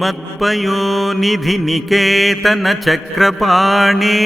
मत्पयो निधिनिकेतनचक्रपाणे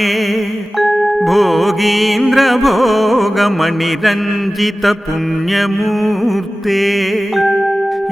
भोगीन्द्रभोगमणिरञ्जितपुण्यमूर्ते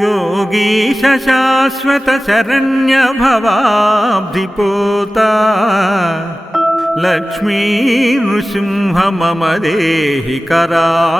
योगीश शाश्वतशरण्यभवाब्धिपोता लक्ष्मी नृसिंह मम देहि करावलम्बम्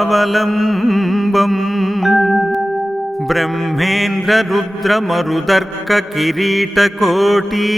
ब्रह्मेन्द्ररुद्रमरुदर्ककिरीटकोटी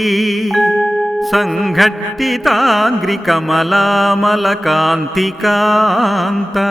सङ्घट्टिताङ्घ्रिकमलामलकान्तिकान्ता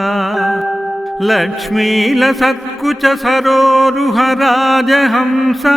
लक्ष्मीलसत्कुचसरोरुहराजहंसा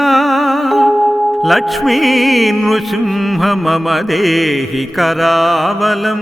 लक्ष्मी नृसिंह मम देहि करावलम्बम्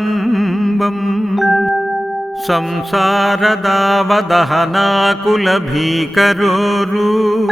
संसारदावदहनाकुलभीकरोरु।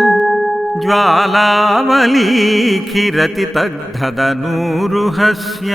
ज्वालावलीखिरति तग्धदनूरुहस्य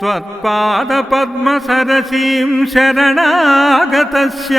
त्वत्पादपद्मसरसीं शरणागतस्य।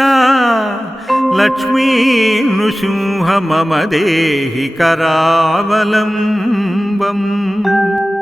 लक्ष्मी नृसिंह मम देहि करावलम्बम्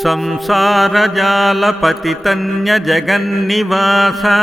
संसारजालपतितन्यजगन्निवासा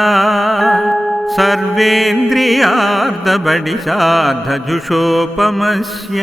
सर्वेन्द्रियार्धबडिशार्धजुषोपमस्य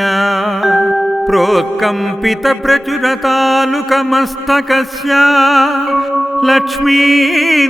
प्रोत्कम्पितप्रचुरतालुकमस्तकस्य लक्ष्मी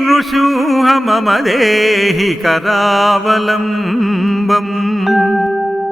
नृसिंह मम देहि करावलम्बम्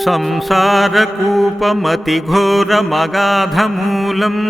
संसारकूपमतिघोरमगाधमूलम्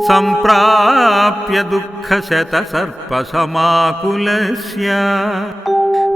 सम्प्राप्य दुःखशतसर्पसमाकुलस्य।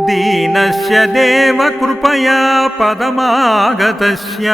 दीनस्य देव कृपया पदमागतस्य।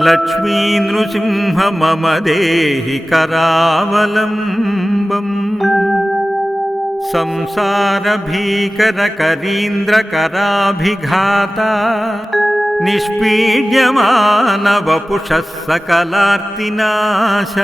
लक्ष्मी नृसिंह मम देहि करावलम्बम्। संसारभीकरकरीन्द्रकराभिघाता निष्पीड्यमानवपुषः सकलार्तिनाश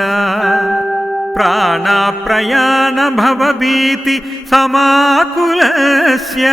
प्राणाप्रयाणभवभीति समाकुलस्य।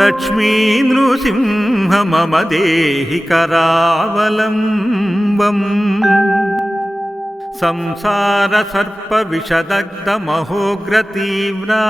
लक्ष्मी नृसिंह मम देहि करावलम्बम् संसारसर्पविषदग्धमहोग्रतीव्रा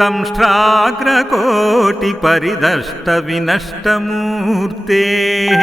दंष्ट्राग्रकोटिपरिदष्टविनष्टमूर्तेः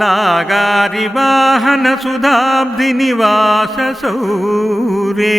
नागारिवाहनसुधाब्धिनिवाससौरे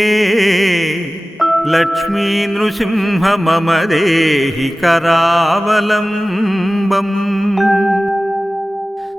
लक्ष्मी नृसिंह मम देहि करावलम्बम्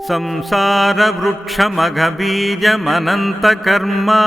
संसारवृक्षमघबीजमनन्तकर्मा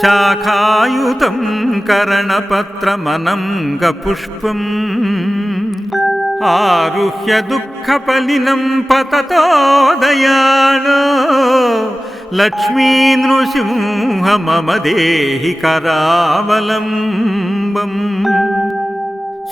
शाखायुतं करणपत्रमनङ्गपुष्पम् आरुह्य दुःखपलिनं पततो दयालो लक्ष्मी नृसिंह मम देहि करावलम्बम्।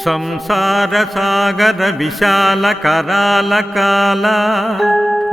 संसारसागरविशालकरालकाला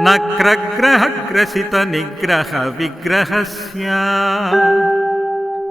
नक्रग्रहग्रसितनिग्रहविग्रहस्य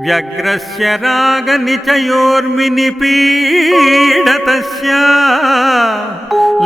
व्यग्रस्य रागनिचयोर्मिनिपीडतस्य।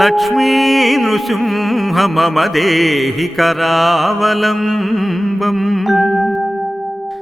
लक्ष्मी नृसिंह मम देहि करावलम्बम्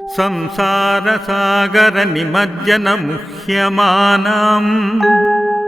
संसारसागरनिमज्जनमुह्यमानाम्।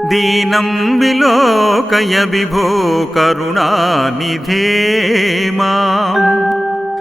दीनं विलोकय विभो करुणानिधे माम्।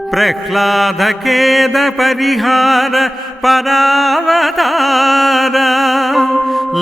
प्रह्लादखेदपरिहार परावतार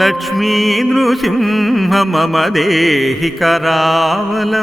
लक्ष्मी नृसिंह मम देहि करावलम्बम्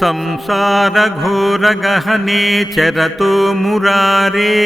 संसारघोरगहने चरतो मुरारे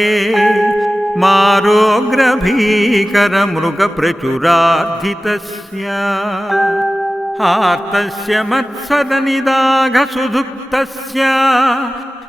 मारोग्रभीकरमृगप्रचुरार्धितस्य आर्तस्य मत्सदनिदाघसुधुक्तस्य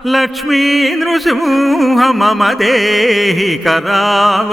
लक्ष्मी नृसिंह मम देहि करावलम्बम्।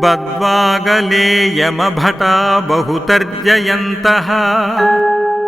बद्वागले यमभटा बहुतर्जयन्तः।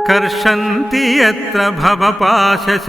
कर्षन्ति यत्र भवपाशशतैर्युतं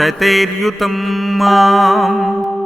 माम्।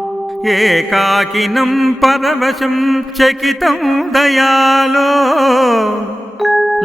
एकाकिनं परवशं चकितं दयालो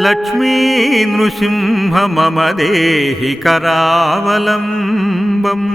लक्ष्मी नृसिंह मम देहि करावलम्बम्।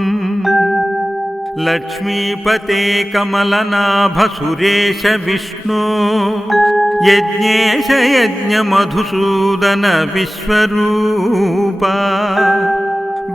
लक्ष्मीपते कमलनाभसुरेश विष्णु। यज्ञेश यज्ञमधुसूदन विश्वरूपा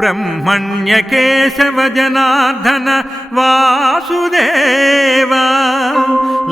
ब्रह्मण्यकेशव जनार्दन वासुदेव।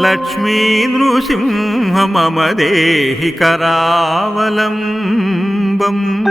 लक्ष्मी नृसिंह मम देहि करावलम्बम्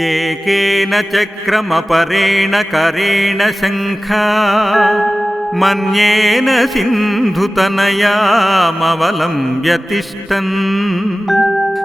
एकेन चक्रमपरेण करेण शङ्खा। मन्येन सिन्धुतनयामवलम्ब्य तिष्ठन्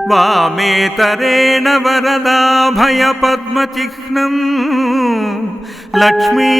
वामेतरेण वरदाभयपद्मचिह्नम् लक्ष्मी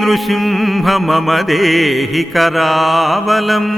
नृसिंह मम देहि करावलम्बम्।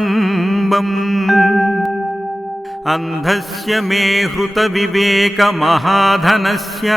अन्धस्य मे हृतविवेकमहाधनस्य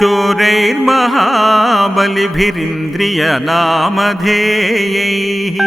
चोरैर्महाबलिभिरिन्द्रियनामधेयैः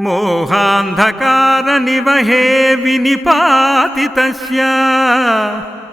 मोहान्धकारनिवहे विनिपातितस्य।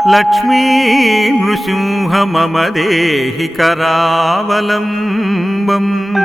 लक्ष्मी नृसिंह मम देहि करावलम्बम्।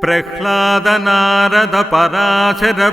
प्रह्लादनारद पराशर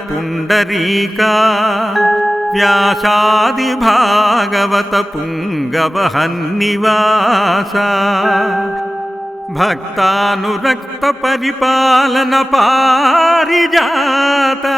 पुण्डरीका व्यासादिभागवत पुङ्गवहन्निवासा भक्तानुरक्तपरिपालन पारिजाता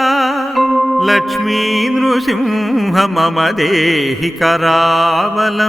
लक्ष्मी नृसिंह मम देहि करावलम्बम्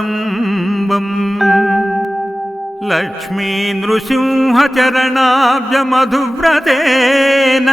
लक्ष्मी नृसिंहचरणाब्जमधुव्रतेन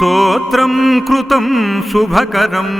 स्तोत्रं कृतं शुभकरं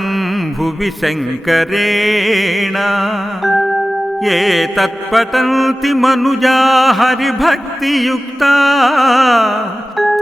भुवि शङ्करेण ये तत्पठन्ति मनुजा हरिभक्तियुक्ता।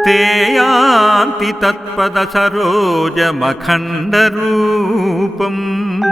ते यान्ति तत्पदसरोजमखण्डरूपम्।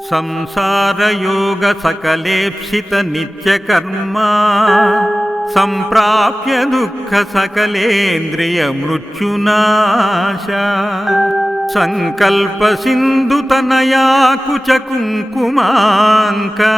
संसारयोगसकलेप्सितनित्यकर्मा। सम्प्राप्य दुःखसकलेन्द्रियमृत्युनाशा सङ्कल्पसिन्धुतनया कुचकुङ्कुमाङ्का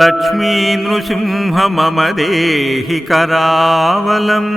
लक्ष्मी नृसिंह मम देहि करावलम्बम्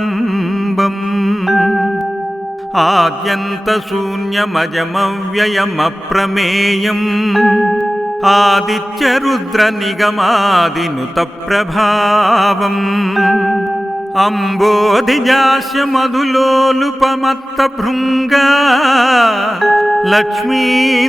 आद्यन्तशून्यमजमव्ययमप्रमेयम् आदित्यरुद्रनिगमादिनुतप्रभावम् अम्बोधिजास्य मधुलोलुपमत्तभृङ्गा लक्ष्मी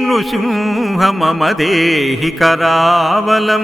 नृसिंह मम देहि करावलम्बम्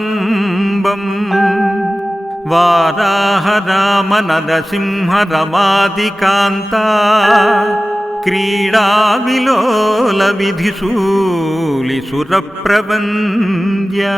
वाराह राम नरसिंह रमादिकान्ता क्रीडाविलोलविधिशूलिसुरप्रबन्द्या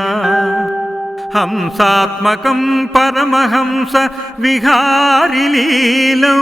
हंसात्मकं परमहंस विहारिलीलौ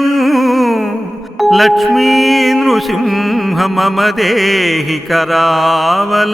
लक्ष्मी नृसिंह मम देहि करावलम्बम्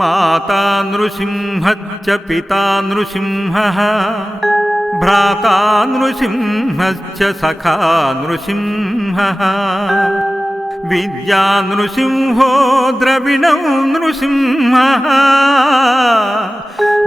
माता नृसिंहश्च पिता नृसिंहः भ्राता नृसिंहश्च सखा नृसिंहः विद्या नृसिंहो द्रविणौ नृसिंहः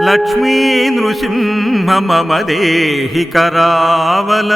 लक्ष्मी नृसिंह मम देहि करावलम्बम्।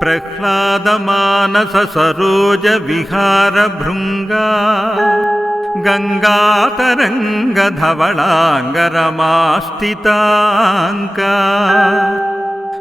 प्रह्लादमानससरोजविहारभृङ्गा गङ्गातरङ्गधवलाङ्गरमास्तिताङ्का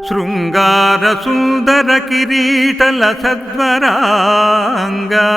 शृङ्गारसुन्दरकिरीटलसद्वराङ्गा।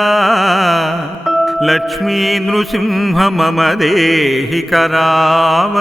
लक्ष्मी नृसिंह मम देहि करावलम्बम्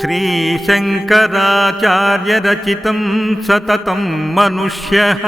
श्रीशङ्कराचार्यरचितं सततं मनुष्यः।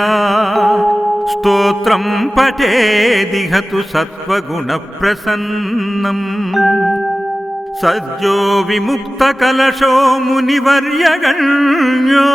स्तोत्रं पठेदिहतु सत्त्वगुणप्रसन्नम् सज्जो विमुक्तकलशो मुनिवर्यगण्यो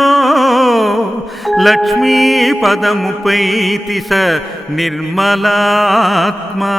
लक्ष्मीपदमुपैति स निर्मलात्मा।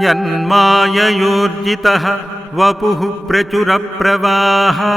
यन्माययोर्जितः वपुः प्रचुरप्रवाहा।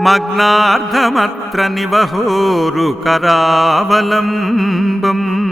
मग्नार्धमत्र निवहोरुकरावलम्बम्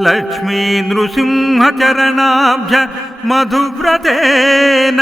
लक्ष्मी नृसिंहचरणाब्ज मधुव्रतेन।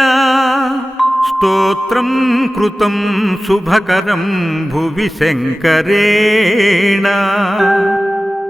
स्तोत्रं कृतं शुभकरं भुवि शङ्करेण।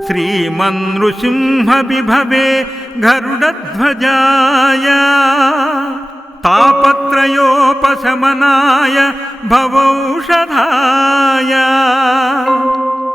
श्रीमन्नृसिंहविभवे गरुडध्वजाय। तापत्रयोपशमनाय भवौषधाय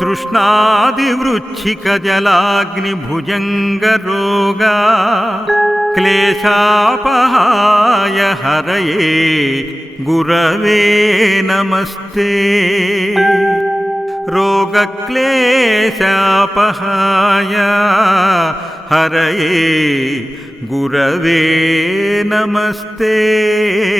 तृष्णादिवृच्छिकजलाग्निभुजङ्गरोगा क्लेशापहाय हरये गुरवे नमस्ते। रोगक्लेशापहाय हरये गुरवे नमस्ते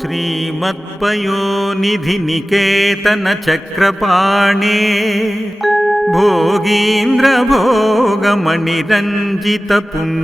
श्रीमत्पयोनिधिनिकेतनचक्रपाणे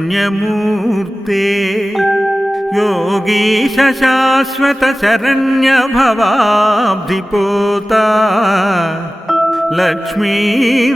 भोगीन्द्रभोगमणिरञ्जितपुण्यमूर्ते योगीश शाश्वतशरण्यभवाब्धिपोता लक्ष्मी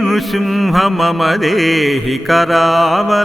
नृसिंह मम देहि करावलम्बम्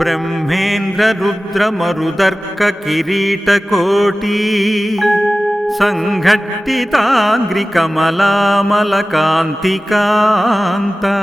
ब्रह्मेन्द्ररुद्रमरुदर्ककिरीटकोटी सङ्घट्टिताङ्घ्रिकमलामलकान्तिकान्ता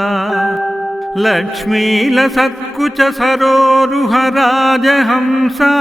लक्ष्मीलसत्कुचसरोरुहराजहंसा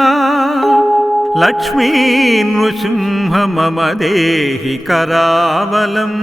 लक्ष्मी नृसिंह मम देहि करावलम्बम्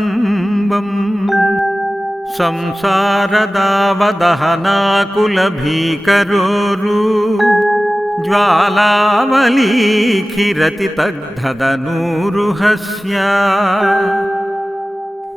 संसारदावदहनाकुलभीकरोरु। ज्वालावलीखिरति तग्धदनूरुहस्य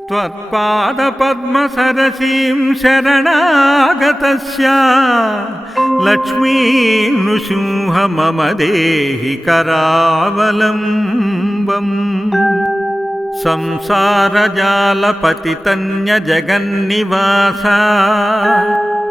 त्वत्पादपद्मसरसीं शरणागतस्य। लक्ष्मी नृसिंह मम देहि करावलम्बम् संसारजालपतितन्यजगन्निवासा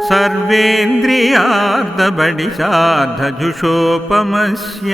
सर्वेन्द्रियार्धबडिशार्धजुषोपमस्य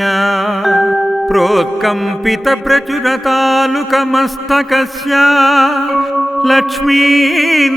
प्रोत्कम्पितप्रचुरतालुकमस्तकस्य लक्ष्मी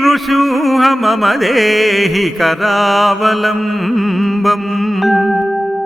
नृसिंह मम देहि करावलम्बम्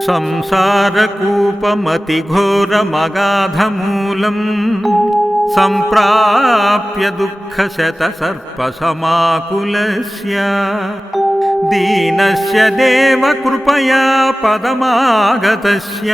संसारकूपमतिघोरमगाधमूलम् सम्प्राप्य दुःखशतसर्पसमाकुलस्य। दीनस्य देवकृपया पदमागतस्य।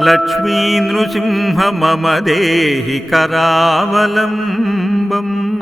लक्ष्मी नृसिंह मम देहि करावलम्बम्।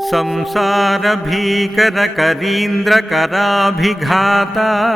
संसारभीकरकरीन्द्रकराभिघाता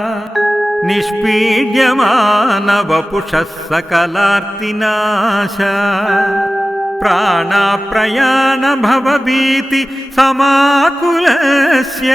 निष्पीड्यमानवपुषः सकलार्तिनाश प्राणाप्रयाणभवभीति समाकुलस्य।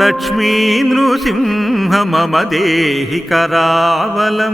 लक्ष्मी नृसिंह मम देहि करावलम्बम्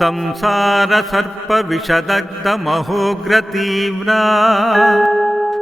संसारसर्पविषदग्धमहोग्रतीव्रा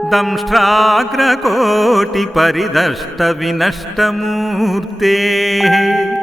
दंष्ट्राग्रकोटिपरिदष्टविनष्टमूर्तेः।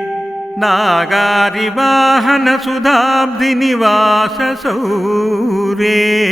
नागारिवाहनसुधाब्धिनिवाससौरे।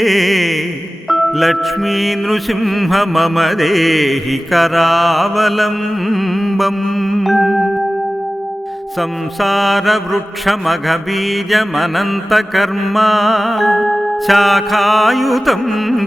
लक्ष्मी नृसिंह मम देहि करावलम्बम् संसारवृक्षमघबीजमनन्तकर्मा शाखायुतं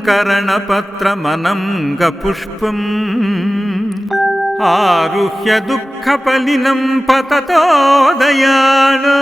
करणपत्रमनङ्गपुष्पम् आरुह्य दुःखपलिनं पततो दयाळो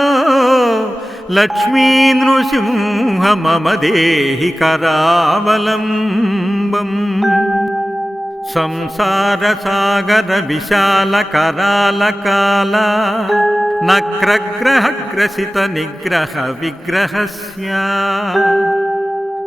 लक्ष्मी नृसिंह मम देहि करावलम्बम् संसारसागरविशालकरालकाला नक्रग्रहग्रसितनिग्रहविग्रहस्य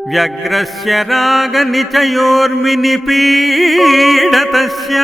व्यग्रस्य रागनिचयोर्मिनिपीडतस्य।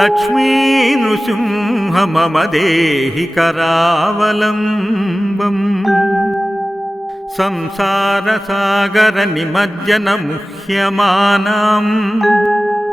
लक्ष्मी नृसिंह मम देहि करावलम्बम् संसारसागरनिमज्जनमुह्यमानाम्।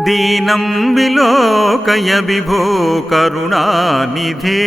दीनं विलोकय विभो करुणानिधे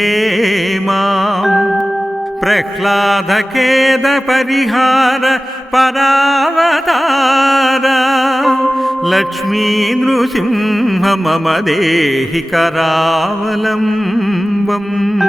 माम् प्रह्लादखेदपरिहार परावतार। लक्ष्मी नृसिंह मम देहि करावलम्बम्।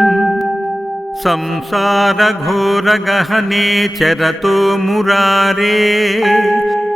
संसारघोरगहने चरतो मुरारे।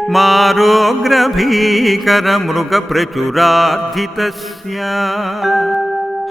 मारोग्रभीकरमृगप्रचुरार्धितस्य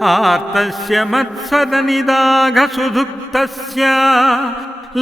आर्तस्य मत्सदनिदाघसुधुक्तस्य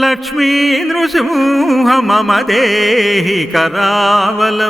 लक्ष्मी नृसिंह मम देहि करावलम्बम्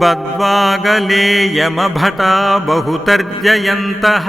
बद्वागले यमभटा बहुतर्जयन्तः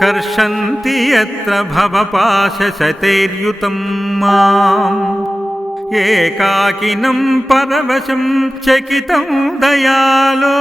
कर्षन्ति यत्र भवपाशशतैर्युतं माम् एकाकिनं परवशं चकितं दयालो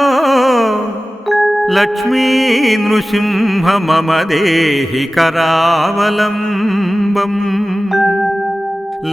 लक्ष्मी नृसिंह मम देहि करावलम्बम्।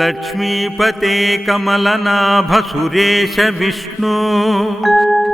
लक्ष्मीपते कमलनाभसुरेश विष्णु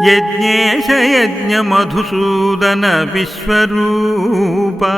यज्ञेश यज्ञमधुसूदन विश्वरूपा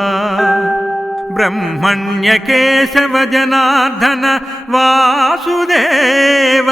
ब्रह्मण्यकेशव जनार्दन वासुदेव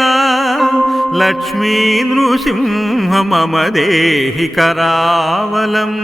लक्ष्मी नृसिंह मम देहि करावलम्बम्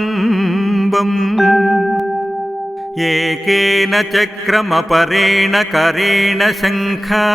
एकेन चक्रमपरेण करेण शङ्खा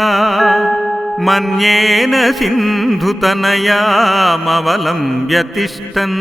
मन्येन सिन्धुतनयामवलम्ब्य तिष्ठन्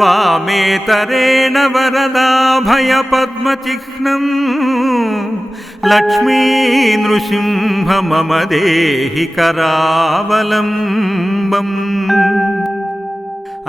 वामेतरेण वरदाभयपद्मचिह्नम् लक्ष्मी नृसिंह मम देहि करावलम्बम्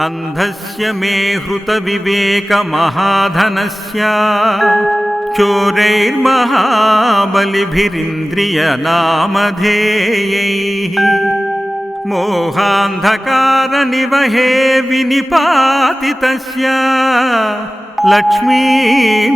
अन्धस्य मे हृतविवेकमहाधनस्य। चोरैर्महाबलिभिरिन्द्रियनामधेयैः मोहान्धकारनिवहे विनिपातितस्य लक्ष्मी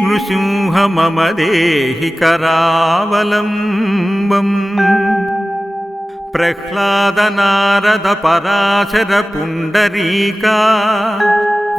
नृसिंह मम देहि करावलम्बम् प्रह्लादनारदपराशरपुण्डरीका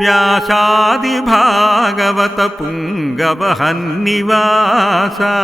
व्यासादिभागवतपुङ्गवहन्निवासा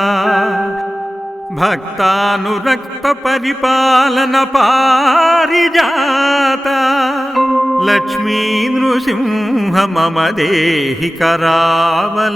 भक्तानुरक्तपरिपालनपारिजाता। लक्ष्मी नृसिंह मम देहि करावलम्बम्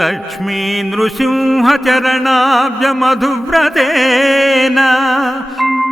लक्ष्मी नृसिंहचरणाब्जमधुव्रतेन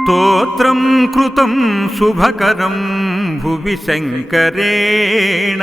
स्तोत्रं कृतं शुभकरं भुवि शङ्करेण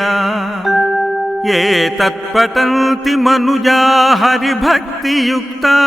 ये तत्पठन्ति मनुजा हरिभक्तियुक्ता।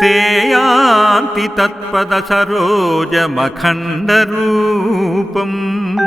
ते यान्ति तत्पदसरोजमखण्डरूपम्।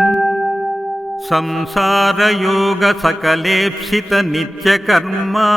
संसारयोगसकलेप्सितनित्यकर्मा।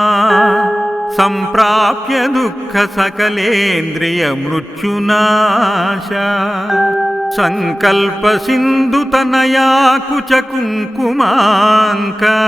सम्प्राप्य दुःखसकलेन्द्रियमृत्युनाश सङ्कल्पसिन्धुतनया कुचकुङ्कुमाङ्का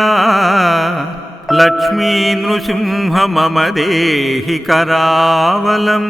लक्ष्मी नृसिंह मम देहि करावलम्बम्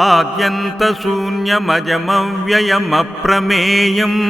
आद्यन्तशून्यमजमव्ययमप्रमेयम्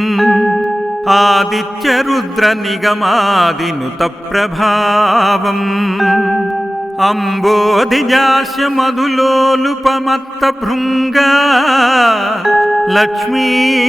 आदित्यरुद्रनिगमादिनुतप्रभावम् अम्बोधिजास्य मधुलोलुपमत्तभृङ्ग लक्ष्मी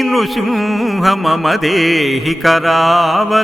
नृसिंह मम देहि करावलम्बम्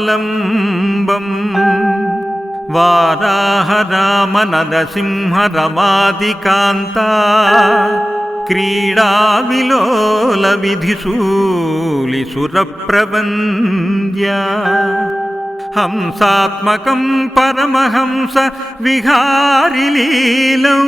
वाराह राम नरसिंह रमादिकान्ता क्रीडाविलोलविधिशूलिसुरप्रबन्द्या हंसात्मकं परमहंस विहारिलीलौ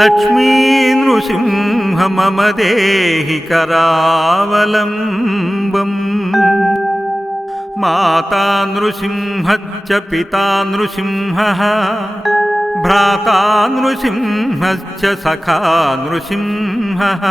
लक्ष्मी नृसिंह मम देहि करावलम्बम् माता नृसिंहश्च पिता नृसिंहः भ्राता नृसिंहश्च सखा नृसिंहः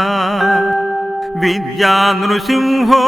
विद्यानृसिंहो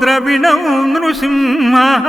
द्रविणौ नृसिंहः।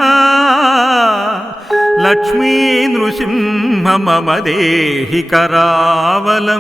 लक्ष्मी नृसिंह मम देहि करावलम्बम्।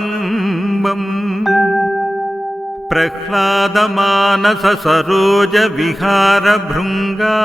प्रह्लादमानस सरोज विहारभृङ्गा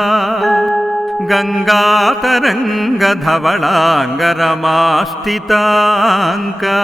गङ्गातरङ्गधवलाङ्गरमास्तिताङ्का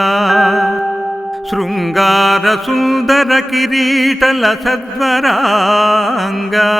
शृङ्गारसुन्दरकिरीटलसद्वराङ्गा।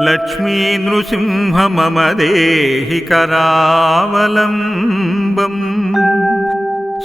लक्ष्मी नृसिंह मम देहि करावलम्बम्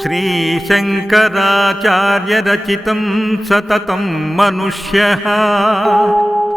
श्रीशङ्कराचार्यरचितं सततं मनुष्यः।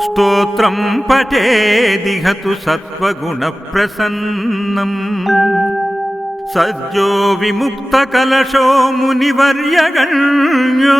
स्तोत्रं पठेदिहतु सत्त्वगुणप्रसन्नम् सज्जो विमुक्तकलशो मुनिवर्यगण्यो।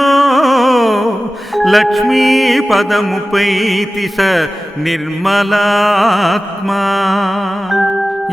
लक्ष्मीपदमुपैति स निर्मलात्मा।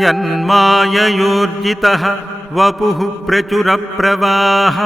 यन्माययोर्जितः वपुः प्रचुरप्रवाह।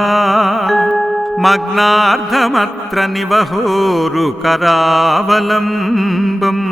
मग्नार्धमत्र निवहोरुकरावलम्बम्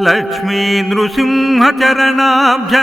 लक्ष्मी नृसिंहचरणाभ्य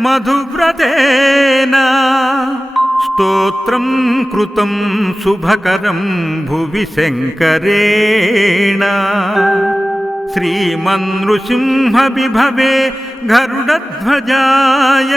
मधुव्रतेन। स्तोत्रं कृतं शुभकरं भुवि शङ्करेण श्रीमन्नृसिंहविभवे गरुडध्वजाय।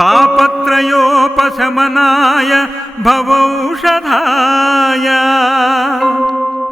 तापत्रयोपशमनाय भवौषधाय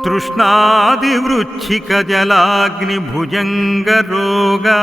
तृष्णादिवृच्छिकजलाग्निभुजङ्गरोगा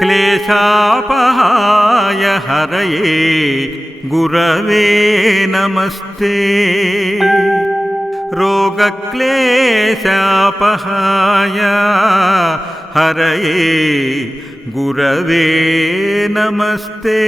क्लेशापहाय हरये गुरवे नमस्ते। रोगक्लेशापहाय हरये गुरवे नमस्ते